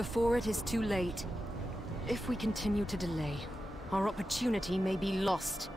before it is too late. If we continue to delay, our opportunity may be lost.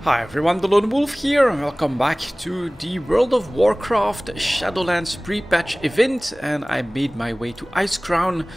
Hi everyone, the Lone Wolf here, and welcome back to the World of Warcraft Shadowlands pre-patch event, and I made my way to Icecrown,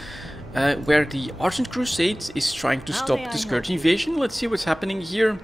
uh, where the Argent Crusade is trying to How stop the Scourge invasion. Let's see what's happening here.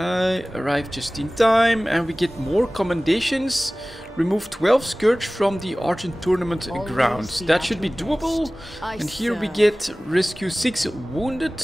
I arrived just in time, and we get more commendations. Remove 12 Scourge from the Argent Tournament Always grounds. That should be doable. And here we get Rescue 6 Wounded.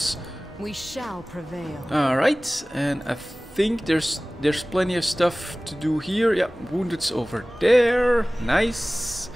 We shall prevail. All right, and I think there's there's plenty of stuff to do here. Yeah, wounded's over there. Nice.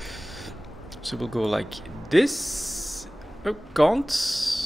So we'll go like this. Oh, can't.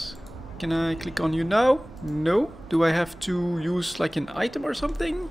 Can I click on you now? No. Do I have to use like an item or something?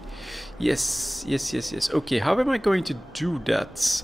Yes, yes, yes, yes. Okay, how am I going to do that?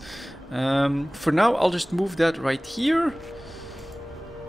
Um, for now, I'll just move that right here.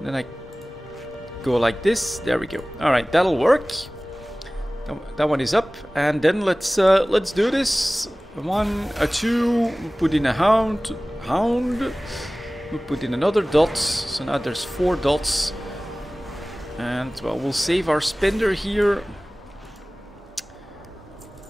Then I go like this. There we go. All right, that'll work. That- one is up, and then let's uh, let's do this. One, a two. Put in a hound, hound. We put in another dot. So now there's four dots, and well, we'll save our spender here,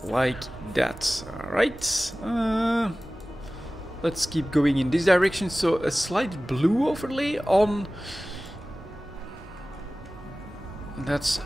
like that. All right. Uh, let's keep going in this direction. So a slight blue overlay on That's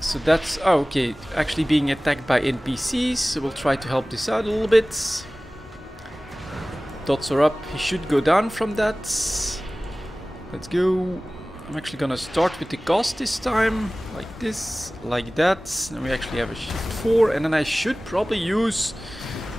so that's oh okay actually being attacked by NPCs so we'll try to help this out a little bit dots are up he should go down from that let's go I'm actually gonna start with the cost this time like this like that then we actually have a shift 4 and then I should probably use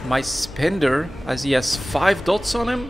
my spender as he has 5 dots on him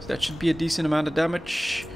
so that should be a decent amount of damage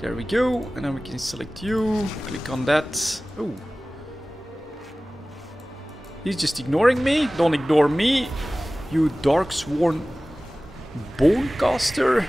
there we go, and then we can select you, click on that. Oh. He's just ignoring me. Don't ignore me, you dark sworn bonecaster.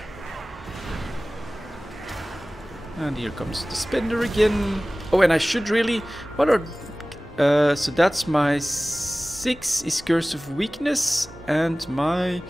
And here comes the spender again. Oh, and I should really. What are. Uh, so that's my 6 is Curse of Weakness, and my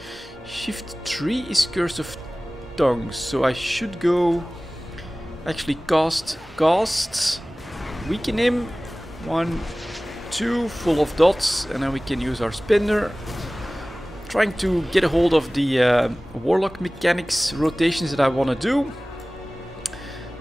Shift 3 is Curse of Tongues. So I should go actually cast cast weaken him one two full of dots and then we can use our spinner trying to get a hold of the uh, warlock mechanics rotations that I want to do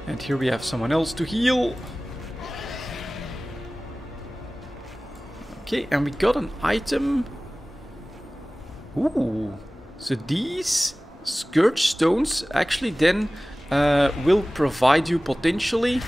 and here we have someone else to heal okay and we got an item ooh so these scourge stones actually then uh, will provide you potentially.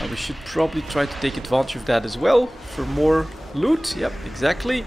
Uh, we should probably try to take advantage of that as well for more loot. Yep, exactly.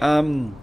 Um,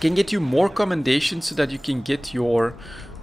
can get you more commendations so that you can get your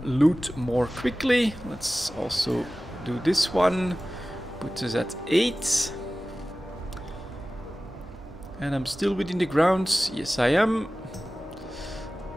loot more quickly. Let's also do this one. Puts us at 8. And I'm still within the grounds. Yes, I am.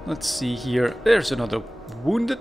Let's see here. There's another wounded.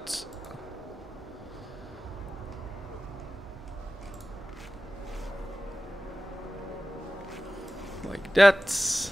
like that.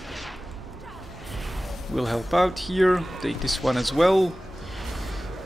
We'll help out here. Take this one as well.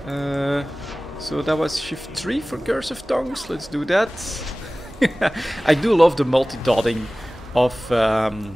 Uh, so that was shift 3 for Curse of Tongues. Let's do that. I do love the multi-dotting of um,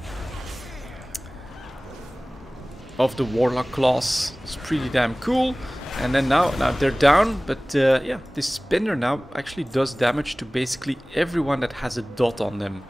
of the Warlock class. It's pretty damn cool. And then now, now they're down, but uh, yeah, this spinner now actually does damage to basically everyone that has a dot on them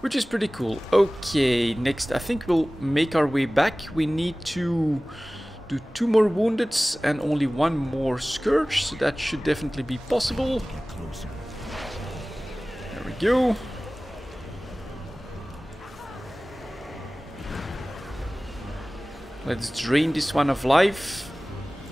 which is pretty cool. Okay, next I think we'll make our way back. We need to do two more wounded and only one more scourge, so that should definitely be possible. There we go. Let's drain this one of life.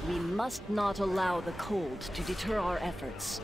We must not allow the cold to deter our efforts.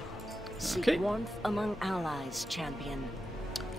Seek Okay. warmth among allies, champion.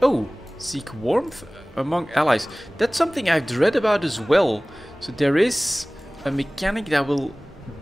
Oh, seek warmth among allies. That's something I've read about as well. So there is a mechanic that will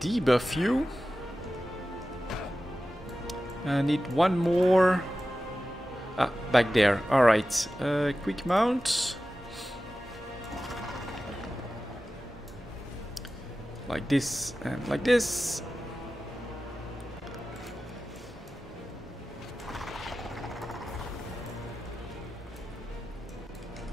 debuff you. I need one more. Ah, back there. Alright. Uh, quick mount. Like this and like this.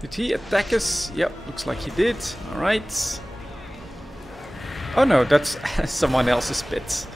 Did he attack us? Yep, looks like he did. Alright. Oh no, that's someone else's pit.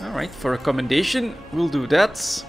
Alright, for a commendation, we'll do that.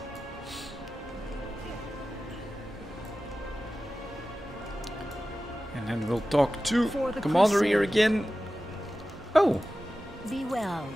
And then we'll talk to Commander here again. Oh, Be well.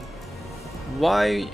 why...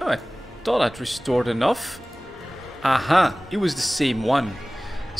Oh, I thought I'd restored enough. Aha, it was the same one.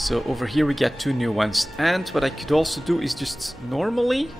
So over here we get two new ones. And what I could also do is just normally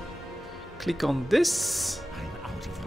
click on this.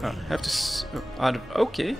Oh, have to... Oh, out of, okay.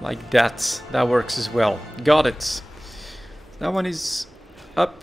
Like that. That works as well. Got it. That one is up.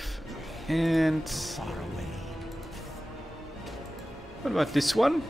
And... What about this one?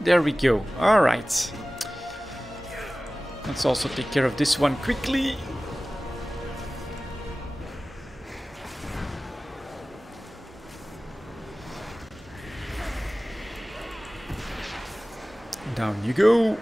There we go. Alright. Let's also take care of this one quickly. Down you go.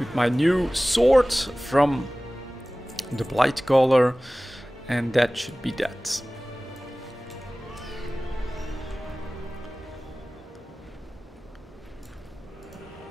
With my new sword from the Blight Caller. And that should be that.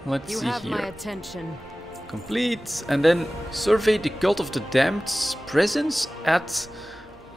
Let's You see have here. my attention. Complete. And then survey the Cult of the Damned's presence at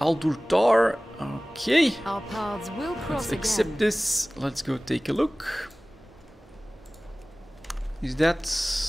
Aldur'thar. Okay. Our paths will Let's accept again. this. Let's go take a look. Is that...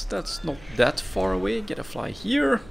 That's not that far away. Get a fly here.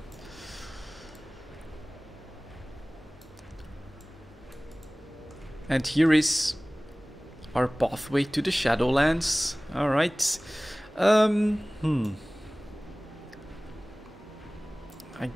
And here is our pathway to the Shadowlands. Alright. Um, hmm. I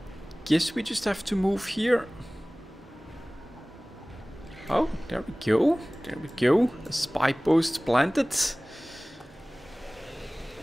guess we just have to move here. Oh, there we go. There we go. A spy post planted.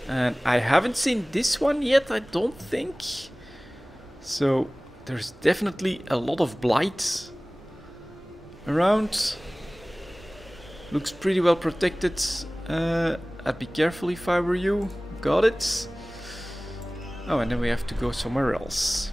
And I haven't seen this one yet, I don't think. So there's definitely a lot of blight around. Looks pretty well protected. Uh, I'd be careful if I were you. Got it. Oh, and then we have to go somewhere else.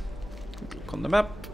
Look on the map.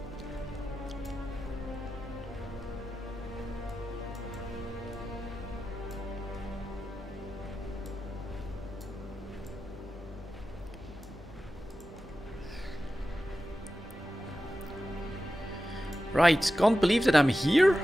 Right, can't believe that I'm here.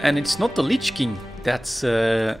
And it's not the Lich King that's uh,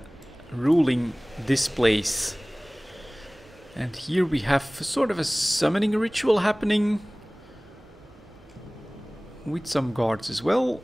ruling this place. And here we have sort of a summoning ritual happening. With some guards as well.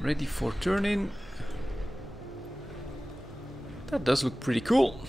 Ready for turn in. That does look pretty cool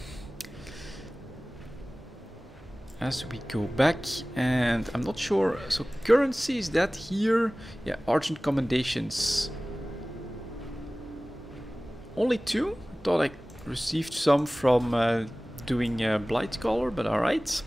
as we go back and I'm not sure so currency is that here? Yeah argent commendations. Only two? Thought I received some from uh, doing uh, Blight Caller but all right.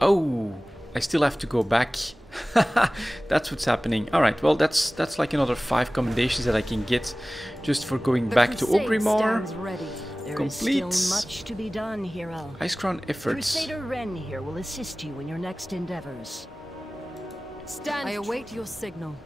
Oh I still have to go back that's what's happening. All right, well, that's that's like another five commendations that I can get just for going The back to crusade Orgrimmar. stands ready. There is Complete. still much to be done, hero. Icecrown efforts. Crusader Ren here will assist you in your next endeavors. Stand I await your signal.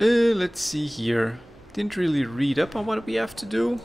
Uh, let's see here. Didn't really read up on what we have to do.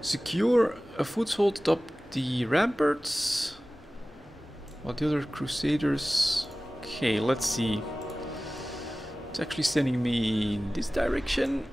Secure a foothold atop the ramparts. While the other crusaders... Okay, let's see. It's actually sending me in this direction.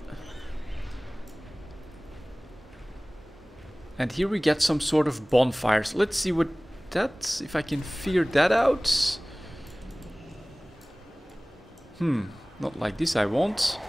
And here we get some sort of bonfires. Let's see what that... if I can figure that out. Hmm, not like this I won't.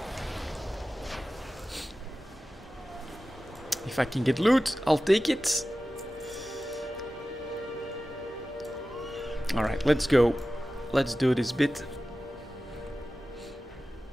If I can get loot, I'll take it. Alright, let's go. Let's do this bit.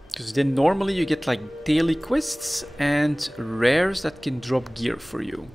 Because then normally you get like daily quests and rares that can drop gear for you.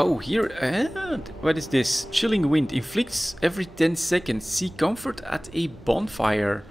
Oh, here, and what is this? Chilling wind inflicts every 10 seconds. See comfort at a bonfire.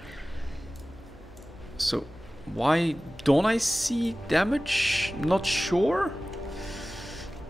So, why don't I see damage? Not sure.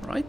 Right.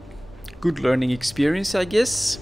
Good learning experience, I guess.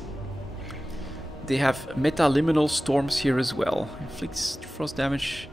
They have metaliminal storms here as well. Inflicts frost damage.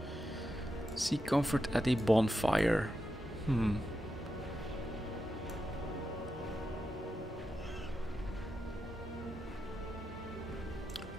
See comfort at a bonfire. Hmm.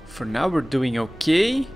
For now we're doing okay.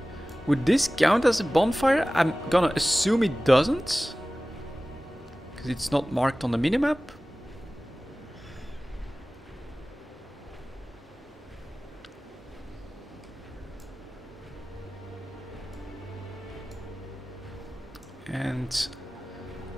Would this count as a bonfire? I'm gonna assume it doesn't. Because it's not marked on the minimap. And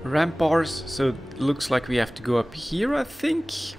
ramparts, so it looks like we have to go up here, I think.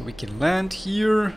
So we can land here.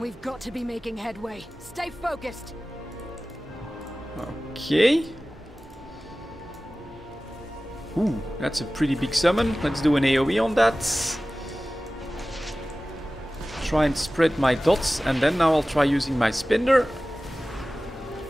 We've got to be making headway. Stay focused. Okay. Ooh, that's a pretty big summon. Let's do an AoE on that. Try and spread my dots and then now I'll try using my spinner.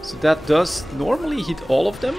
So that does normally hit all of them.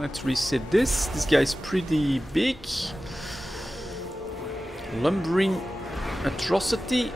Let's reset this. This guy's pretty big. Lumbering atrocity.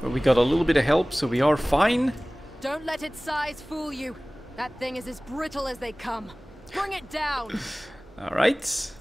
But we got a little bit of help, so we are fine. Don't let its size fool you. That thing is as brittle as they come. Bring it down. Alright.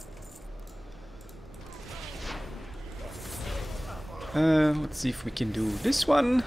Uh, let's see if we can do this one.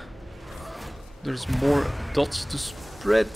There's more dots to spread.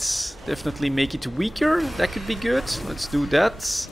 Definitely make it weaker. That could be good. Let's do that.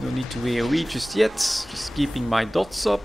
No need to AoE just yet. Just keeping my dots up.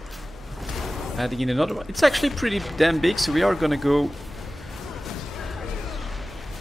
Adding in another one. It's actually pretty damn big, so we are gonna go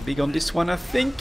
big on this one, I think.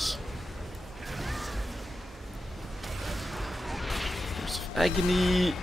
There's Agony.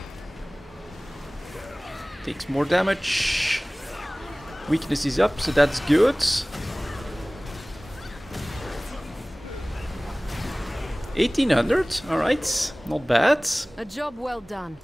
Takes more damage. Weakness is up, so that's good. Eighteen hundred, alright, not bad. A job well done.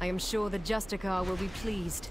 I am sure the Justicar will be pleased.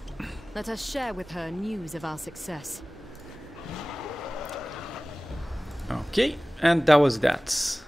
Let us share with her news of our success. Okay, and that was that.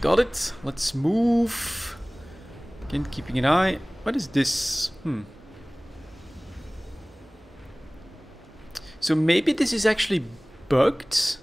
Got it. Let's move. Again, keeping an eye. What is this? Hmm. So maybe this is actually bugged.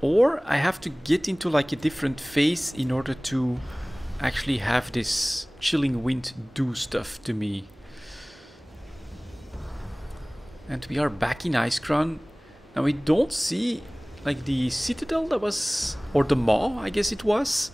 Or I have to get into like a different phase in order to actually have this chilling wind do stuff to me. And we are back in Icecrown. Now we don't see like the citadel that was, or the maw I guess it was,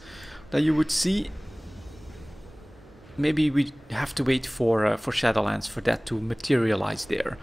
that you would see. Maybe we have to wait for uh, for Shadowlands for that to materialize there.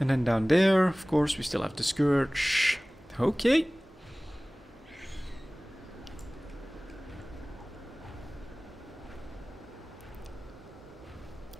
And then down there, of course, we still have the Scourge. Okay.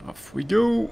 Off we go.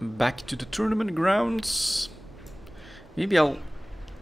Back to the tournament grounds. Maybe I'll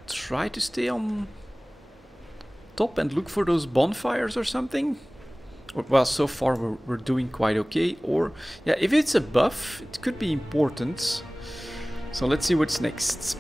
try to stay on top and look for those bonfires or something. Well, so far we're, we're doing quite okay. Or, yeah, if it's a buff, it could be important. So let's see what's next.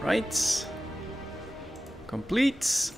Right. Complete.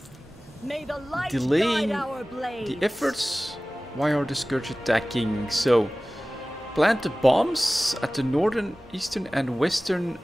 May the light Delaying guide our blades. the efforts. Why are the Scourge attacking? So, plant the bombs at the northern, eastern and western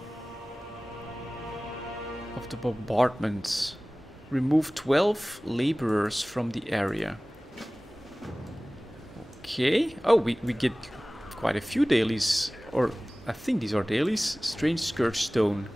of the bombardment. Remove 12 laborers from the area. Okay. Oh, we, we get quite a few dailies. Or, I think these are dailies. Strange Scourge Stone.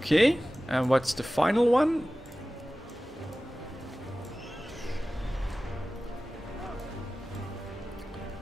Okay. And what's the final one?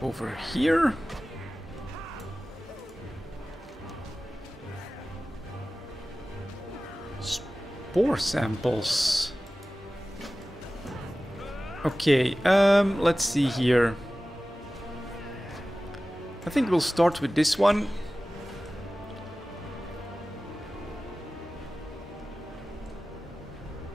Over here. spore samples. Okay, um, let's see here. I think we'll start with this one.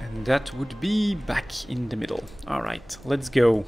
And that would be back in the middle. Alright, let's go.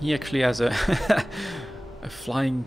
He actually has a, a flying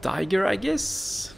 tiger, I guess.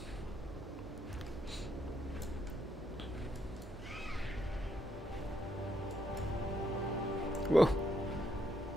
Whoa,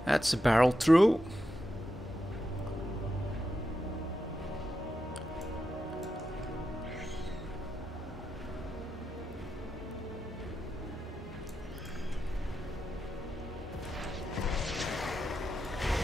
that's a barrel throw.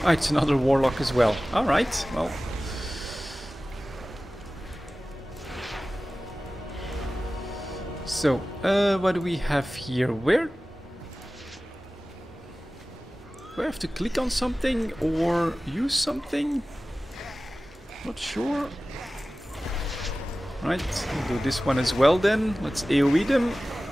Oh, ah, it's another warlock as well. Alright, well. So, uh, what do we have here? Where? Do I have to click on something or use something? Not sure. Right, we'll do this one as well then. Let's AoE them.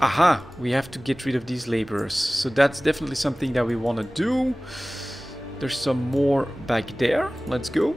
Aha, we have to get rid of these laborers. So that's definitely something that we want to do. There's some more back there. Let's go.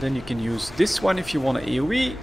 Then you can use this one if you want to AoE.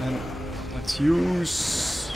And let's use...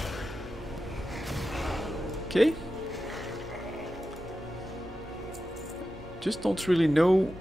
Okay. Just don't really know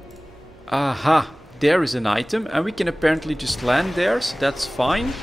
Aha, there is an item and we can apparently just land there, so that's fine.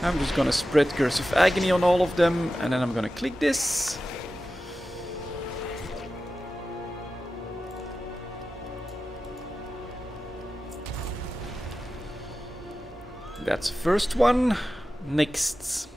I'm just gonna spread Curse of Agony on all of them and then I'm gonna click this. That's first one. Next.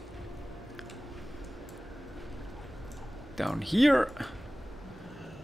Down here.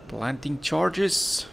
Planting charges.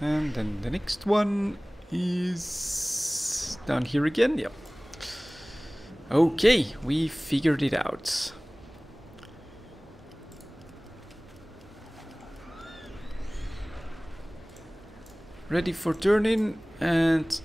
And then the next one is down here again. Yep. Okay, we figured it out. Ready for turning and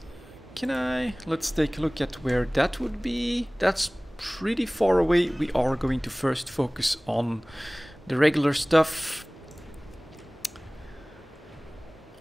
can I? Let's take a look at where that would be. That's pretty far away. We are going to first focus on the regular stuff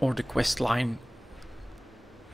or the quest line.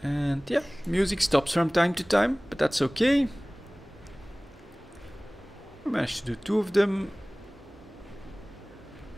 And yeah, music stops from time to time, but that's okay. I managed to do two of them.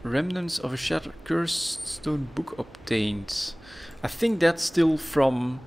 Remnants of a Shattered Cursed Stone book obtained. I think that's still from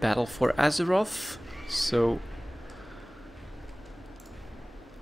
Battle for Azeroth, so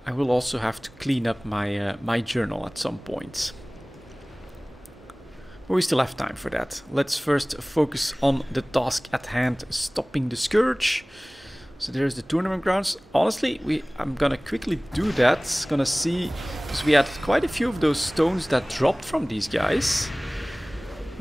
I will also have to clean up my uh, my journal at some point. But we still have time for that. Let's first focus on the task at hand, stopping the Scourge. So there's the tournament grounds. Honestly, we I'm gonna quickly do that. Gonna see, because we had quite a few of those stones that dropped from these guys.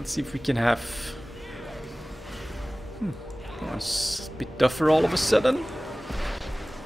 Let's see if we can have... Hmm, it's a bit tougher all of a sudden.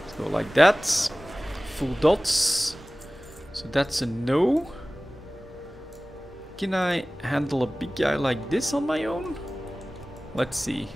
Let's go like that. Full dots. So that's a no. Can I handle a big guy like this on my own? Let's see.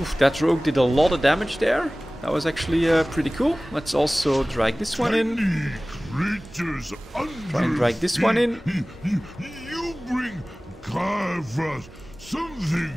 Oof, that rogue did a lot of damage there. That was actually uh, pretty cool. Let's also drag this one in. Try and drag this one in. You bring Kyrvras something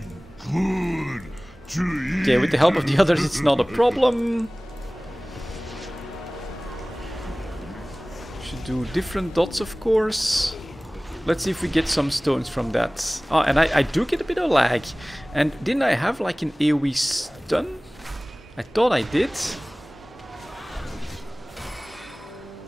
good to eat. Okay, with the help of the others, it's not a problem. Should do different dots, of course. Let's see if we get some stones from that. Oh, and I, I do get a bit of lag. And didn't I have like an AoE stun? I thought I did.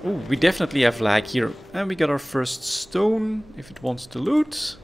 Oh, we definitely have lag here. And we got our first stone, if it wants to loot.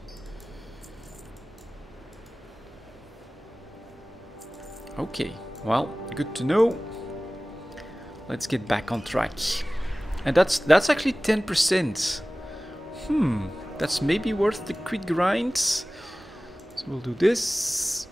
Okay, well, good to know. Let's get back on track. And that's that's actually 10%. Hmm, that's maybe worth the quick grind. So we'll do this.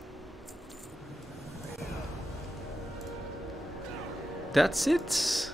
That's it.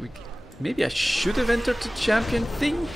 We, maybe I should have entered the champion thing.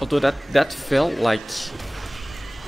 Although that, that felt like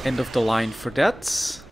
end of the line for that.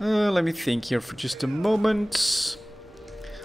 Uh, let me think here for just a moment.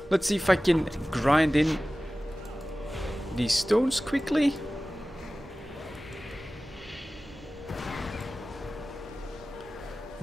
Let's see if I can grind in these stones quickly.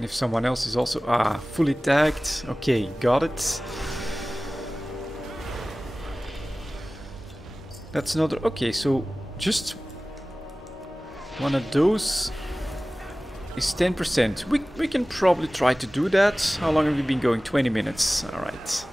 If someone else is also... Ah, fully tagged. Okay, got it. That's another... Okay, so just one of those is 10%. We, we can probably try to do that. How long have we been going? 20 minutes. Alright.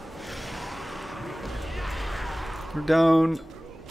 We're down.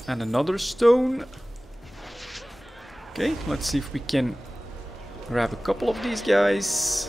And another stone. Okay, let's see if we can grab a couple of these guys.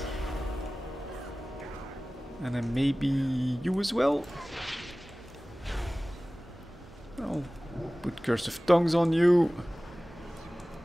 And then maybe you as well. I'll put Curse of Tongues on you.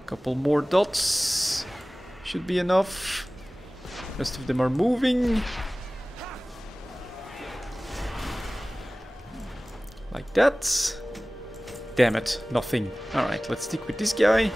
Couple more dots. Should be enough. Rest of them are moving. Like that. Damn it, nothing. Alright, let's stick with this guy.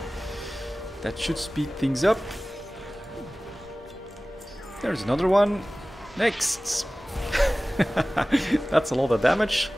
That should speed things up. There's another one. Next. That's a lot of damage.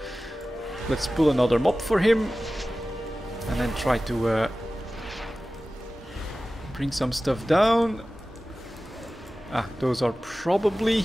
Let's pull another mob for him. And then try to uh, bring some stuff down. Ah, those are probably...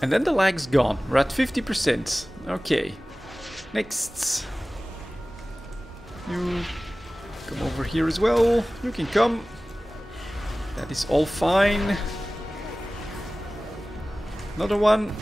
And then the lag's gone. We're at 50%. Okay. Next. You come over here as well. You can come. That is all fine. Another one.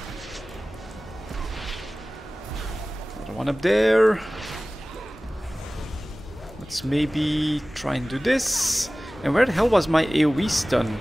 Another one up there. Let's maybe try and do this. And where the hell was my AoE stun?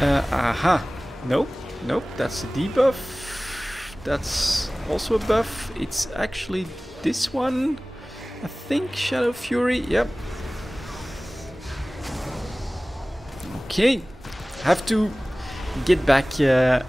Uh, aha. Nope. Nope, that's a debuff. That's also a buff. It's actually this one. I think Shadowfury. Yep. Okay. Have to get back, uh,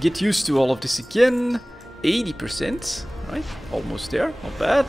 get used to all of this again. 80%, right? Almost there, not bad.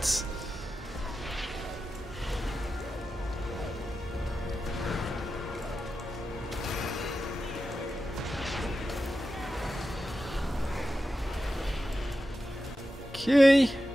Okay.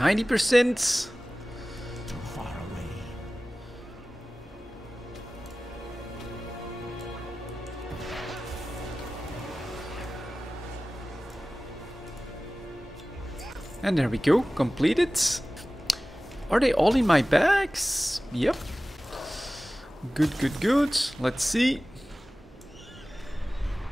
90%. Too far away. And there we go, completed. Are they all in my bags? Yep. Good, good, good. Let's see.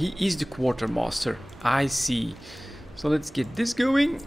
He is the quartermaster. I see. So let's get this going.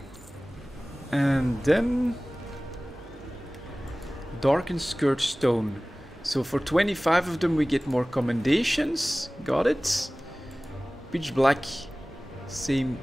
And then... Darkened Scourge Stone. So for 25 of them we get more commendations. Got it. Pitch Black. Same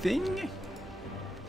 thing.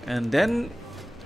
And then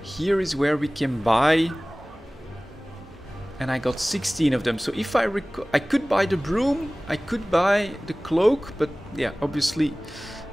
here is where we can buy and I got 16 of them. So if I I could buy the broom, I could buy the cloak, but yeah, obviously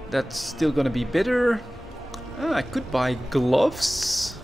that's still gonna be better. Ah, I could buy gloves.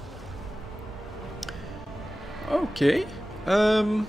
Okay. Um,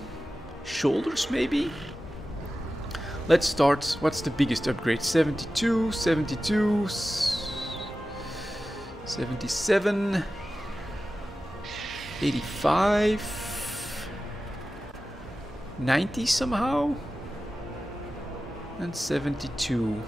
shoulders maybe. Let's start. What's the biggest upgrade? 72, 72, 77, 85. 90 somehow? And 72.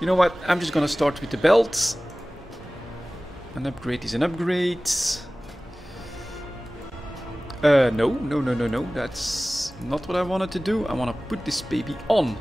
You know what? I'm just gonna start with the belts. An upgrade is an upgrade. Uh, no, no, no, no, no. That's not what I wanted to do. I want to put this baby on.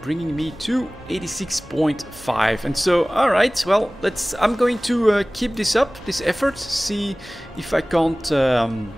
bringing me to 86.5. And so, all right, well, let's. I'm going to uh, keep this up, this effort, see if I can't um,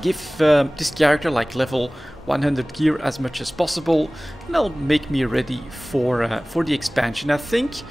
give um, this character like level 100 gear as much as possible, and that'll make me ready for uh, for the expansion, I think.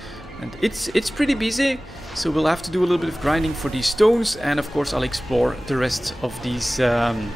And it's it's pretty busy, so we'll have to do a little bit of grinding for these stones, and of course I'll explore the rest of these. Um,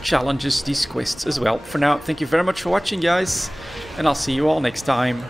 challenges, these quests as well. For now, thank you very much for watching guys, and I'll see you all next time.